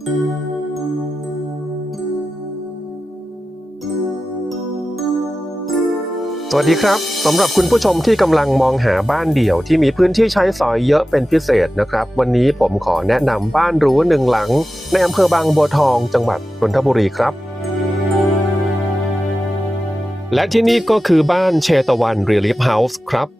สวัสดีครับสำหรับคุณผู้ชมที่กำลังมองหาบ้านเดี่ยวที่มีพื้นที่ใช้สอยเยอะเป็นพิเศษนะครับ วันนี้ผมขอแนะนำบ้านหรูหนึ่งหลัง ในอำเภอบางบัวทองจังหวัดนนทบุรีครับ และที่นี่ก็คือบ้านเชตวันรีลิฟเฮาส์ครับ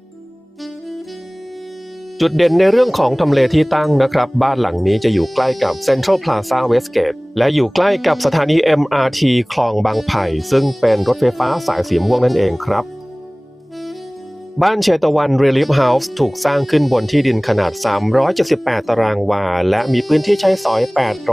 จุดเด่นในเรื่องของทำเลที่ตั้งนะครับ บ้านหลังนี้จะอยู่ใกล้กับ Central Plaza Westgate และอยู่ใกล้กับสถานี MRT คลองบางไผ่ ซึ่งเป็นรถไฟฟ้าสายสีม่วงนั่นเองครับ บ้านเชตวันเรลิฟเฮาส์ถูกสร้างขึ้นบนที่ดินขนาด 378 ตารางวา และมีพื้นที่ใช้สอย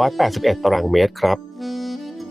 881 ตารางเมตรครับ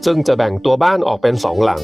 ซึ่งจะแบ่งตัวบ้านออกเป็น 2 หลัง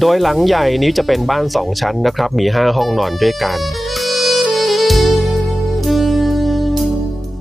โดยหลังใหญ่นี้จะเป็นบ้าน 2 ชั้นนะครับ มี 5 ห้องนอนด้วยกัน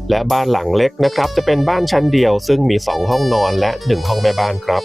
และบ้านหลังเล็กนะครับ จะเป็นบ้านชั้นเดียว ซึ่งมี 2 ห้องนอนและ 1 ห้องแม่บ้านครับ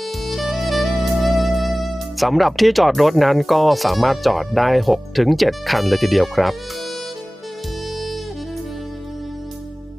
สำหรับที่จอดรถนั้นก็สามารถจอดได้ 6-7 คันเลยทีเดียวครับ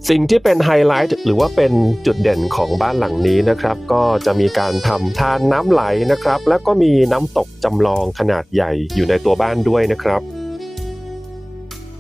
สิ่งที่เป็นไฮไลท์หรือว่าเป็นจุดเด่นของบ้านหลังนี้นะครับ ก็จะมีการทำทานน้ำไหลนะครับ แล้วก็มีน้ำตกจำลองขนาดใหญ่อยู่ในตัวบ้านด้วยนะครับ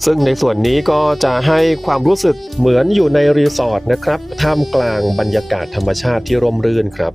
ซึ่งในส่วนนี้ก็จะให้ความรู้สึกเหมือนอยู่ในรีสอร์ทนะครับ ท่ามกลางบรรยากาศธรรมชาติที่ร่มรื่นครับ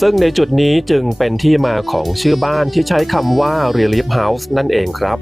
ซึ่งในจุดนี้จึงเป็นที่มาของชื่อบ้านที่ใช้คำว่า Relief House นั่นเองครับ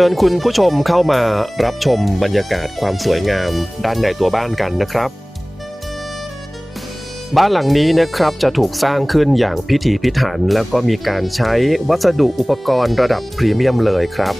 ชิญคุณผู้ชมเข้ามารับชมบรรยากาศความสวยงามด้านในตัวบ้านกันนะครับ บ้านหลังนี้นะครับจะถูกสร้างขึ้นอย่างพิถีพิถัน แล้วก็มีการใช้วัสดุอุปกรณ์ระดับพรีเมียมเลยครับ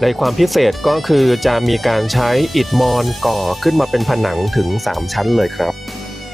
ในความพิเศษก็คือจะมีการใช้อิฐมอนก่อขึ้นมาเป็นผนังถึง 3 ชั้นเลยครับ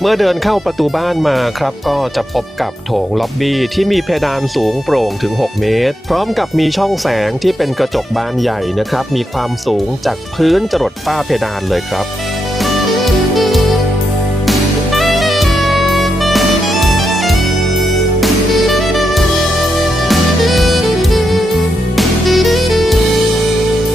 เมื่อเดินเข้าประตูบ้านมาครับ ก็จะพบกับโถงล็อบบี้ที่มีเพดานสูงโปร่งถึง 6 เมตร พร้อมกับมีช่องแสงที่เป็นกระจกบานใหญ่นะครับ มีความสูงจากพื้นจรดฝ้าเพดานเลยครับ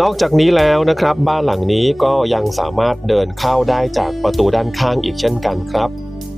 นอกจากนี้แล้วนะครับ บ้านหลังนี้ก็ยังสามารถเดินเข้าได้จากประตูด้านข้างอีกเช่นกันครับ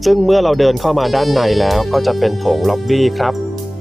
ซึ่งเมื่อเราเดินเข้ามาด้านในแล้วก็จะเป็นโถงล็อบบี้ครับ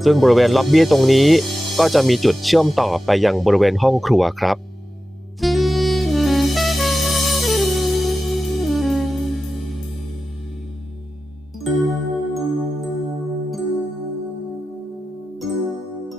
ซึ่งบริเวณล็อบบี้ตรงนี้ก็จะมีจุดเชื่อมต่อไปยังบริเวณห้องครัวครับ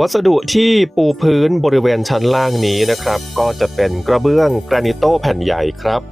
วัสดุที่ปูพื้นบริเวณชั้นล่างนี้นะครับ ก็จะเป็นกระเบื้องกรานิโตแผ่นใหญ่ครับ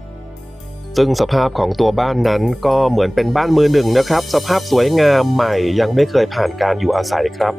ซึ่งสภาพของตัวบ้านนั้นก็เหมือนเป็นบ้านมือหนึ่งนะครับ สภาพสวยงามใหม่ยังไม่เคยผ่านการอยู่อาศัยครับ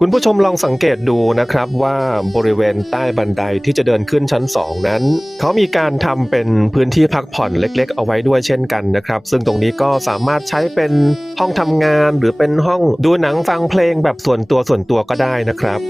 คุณผู้ชมลองสังเกตดูนะครับว่าบริเวณใต้บันไดที่จะเดินขึ้นชั้น 2 นั้น เขามีการทำเป็นพื้นที่พักผ่อนเล็กๆ เอาไว้ด้วยเช่นกันนะครับ ซึ่งตรงนี้ก็สามารถใช้เป็นห้องทำงาน หรือเป็นห้องดูหนังฟังเพลงแบบส่วนตัวส่วนตัวก็ได้นะครับ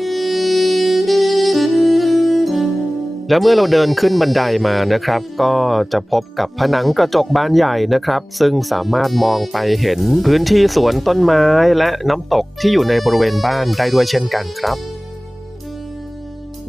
แล้วเมื่อเราเดินขึ้นบันไดมานะครับ ก็จะพบกับผนังกระจกบานใหญ่นะครับ ซึ่งสามารถมองไปเห็นพื้นที่สวนต้นไม้และน้ำตกที่อยู่ในบริเวณบ้านได้ด้วยเช่นกันครับ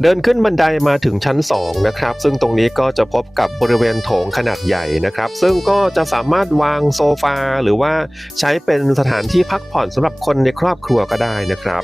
เดินขึ้นบันไดมาถึงชั้น 2 นะครับ ซึ่งตรงนี้ก็จะพบกับบริเวณโถงขนาดใหญ่นะครับ ซึ่งก็จะสามารถวางโซฟาหรือว่าใช้เป็นสถานที่พักผ่อนสำหรับคนในครอบครัวก็ได้นะครับ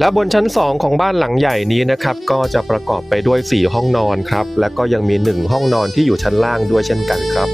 และบนชั้น 2 ของบ้านหลังใหญ่นี้นะครับก็จะประกอบไปด้วย 4 ห้องนอนครับและก็ยังมี 1 ห้องนอนที่อยู่ชั้นล่างด้วยเช่นกันครับ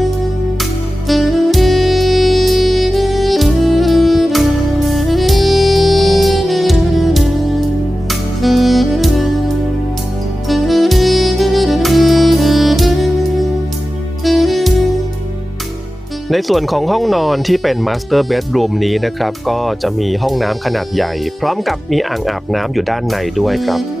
ส่วนของห้องนอนที่เป็นมาสเตอร์เบดรูมนี้นะครับ ก็จะมีห้องน้ำขนาดใหญ่ พร้อมกับมีอ่างอาบน้ำอยู่ด้านในด้วยครับ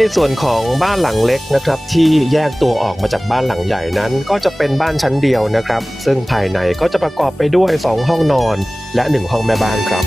ในส่วนของบ้านหลังเล็กนะครับที่แยกตัวออกมาจากบ้านหลังใหญ่นั้น ก็จะเป็นบ้านชั้นเดียวนะครับ ซึ่งภายในก็จะประกอบไปด้วย 2 ห้องนอน และ 1 ห้องแม่บ้านครับ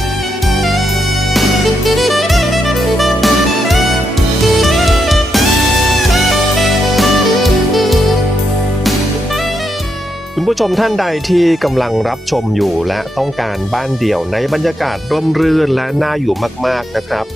คุณผู้ชมท่านใดที่กำลังรับชมอยู่และต้องการบ้านเดี่ยวในบรรยากาศร่มรื่นและน่าอยู่มาก ๆ นะครับ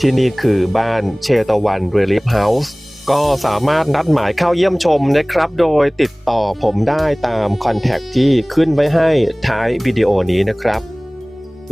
ที่นี่คือบ้านเชตวันเรลิฟเฮาส์ก็สามารถนัดหมายเข้าเยี่ยมชมนะครับ โดยติดต่อผมได้ตามคอนแทคที่ขึ้นไว้ให้ท้ายวิดีโอนี้นะครับ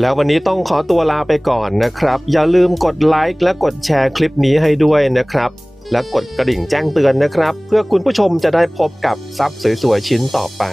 แล้ววันนี้ต้องขอตัวลาไปก่อนนะครับ อย่าลืมกดไลค์และกดแชร์คลิปนี้ให้ด้วยนะครับ และกดกระดิ่งแจ้งเตือนนะครับ เพื่อคุณผู้ชมจะได้พบกับทรัพย์สวยๆชิ้นต่อไป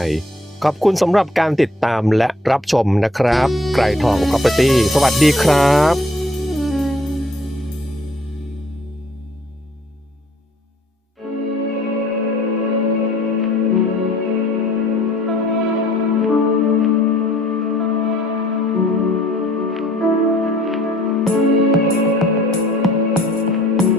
ขอบคุณสำหรับการติดตามและรับชมนะครับ ไกรทอง Property สวัสดีครับ